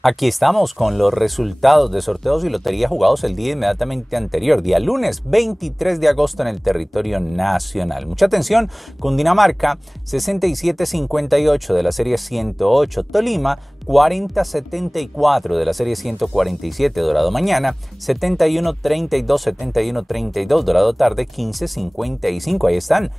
Aquí estamos con los resultados de sorteos y lotería jugados el día inmediatamente anterior, día lunes 23 de agosto en el territorio nacional. Mucha atención, Cundinamarca 6758 de la serie 108, Tolima 4074 de la serie 147, Dorado mañana 7132 7132, Dorado tarde 1555. Ahí están,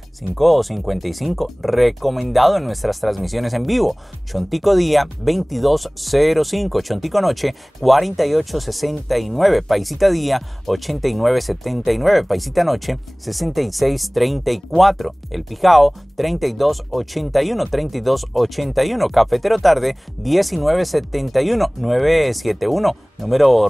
555 recomendado en nuestras transmisiones en vivo. Chontico día 2205 Chontico Noche 4869, Paisita Día 8979, Paisita Noche 6634, El Pijao 3281, 3281, Cafetero Tarde 1971, 971, número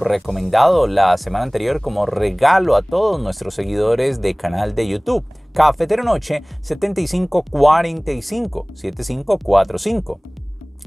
recomendado la semana anterior como regalo a todos nuestros seguidores de canal de YouTube. Cafetero Noche 7545, 7545.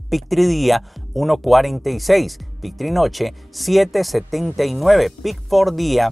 Pictri Día 1.46, Pictri Noche 7.79, Pic for Día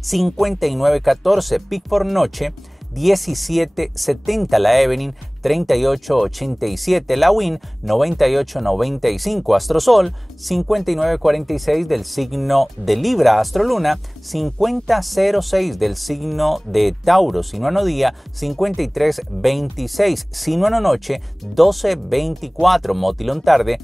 59.14, Pic for Noche 1770 la Evening 3887, la Win 9895, Astrosol 5946 del signo de Libra, Astroluna 5006 del signo de Tauro, Sinuano Día 5326, Sinuano Noche 1224, Motilón Tarde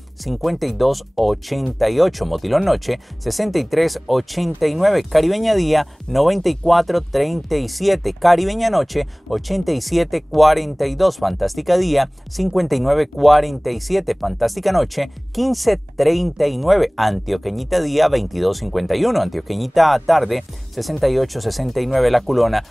5288, Motilón Noche 6389, Caribeña Día 9437, Caribeña Noche 8742, Fantasía Fantástica Día 5947, Fantástica Noche 1539, Antioqueñita Día 2251, Antioqueñita Tarde 6869, La Culona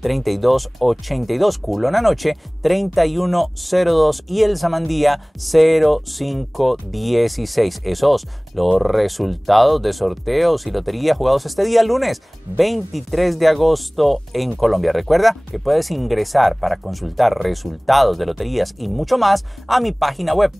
3282, Culona Noche 3102 y el Samandía 0516. Esos los resultados de sorteos y lotería jugados este día lunes 23 de agosto en Colombia. Recuerda que puedes ingresar para consultar resultados de lotería y mucho más a mi página web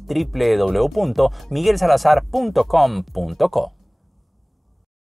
www.miguelsalazar.com.co.